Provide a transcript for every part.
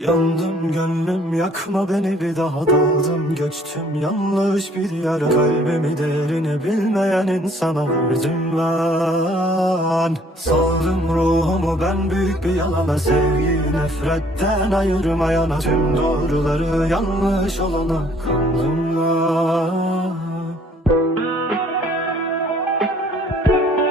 Yandım gönlüm yakma beni bir daha daldım. Göçtüm yanlış bir yere Kalbimi derine bilmeyen insana verdim ben Saldım ruhumu ben büyük bir yalana. Sevgi nefretten ayırmayana Tüm doğruları yanlış olana kandım ben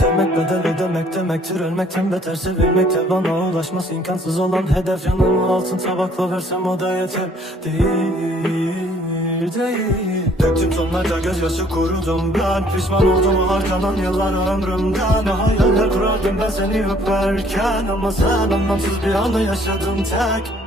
Sevmek bedel ödemek demektir Ölmekten beter sevilmekte Bana ulaşması imkansız olan hedef. Yanıma altın tabakla versem o da yeter. Değil, değil. Döktüm tonlarca gözyaşı kurudum ben. Pişman oldum harcanan yıllar ömrümden. Ne hayaller kurardım ben seni öperken. Ama sen anlamsız bir anı yaşadın tek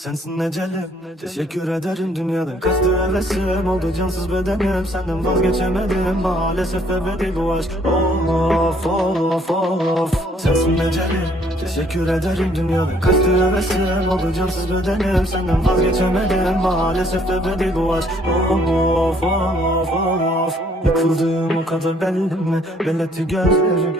Sensin ecelim Teşekkür ederim dünyadan. Kaçtı hevesim oldu. Cansız bedenim. Senden vazgeçemedim. Maalesef ebedi bu aşk. Of of of. Sensin ecelim Teşekkür ederim dünyadan. Kaçtı hevesim oldu. Cansız bedenim. Senden vazgeçemedim. Maalesef ebedi bu aşk. Of of of Yıkıldığım o kadar belli mi? Belletti gözlerim.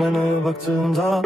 Bana baktığımda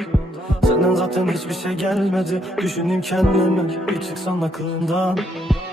Senden zaten hiçbir şey gelmedi. Düşüneyim kendimi. Bir çıksan aklımdan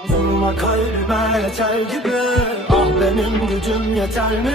Vurma kalbime yeter gibi. Ah benim gücüm yeter mi?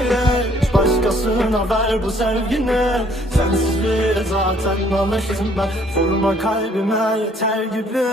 Başkasına ver bu sevgini. Sensizliğe zaten alıştım ben. Vurma kalbime yeter gibi.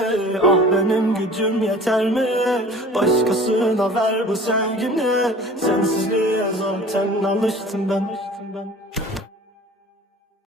Ah benim gücüm yeter mi? Başkasına ver bu sevgini. Sensizliğe zaten alıştım ben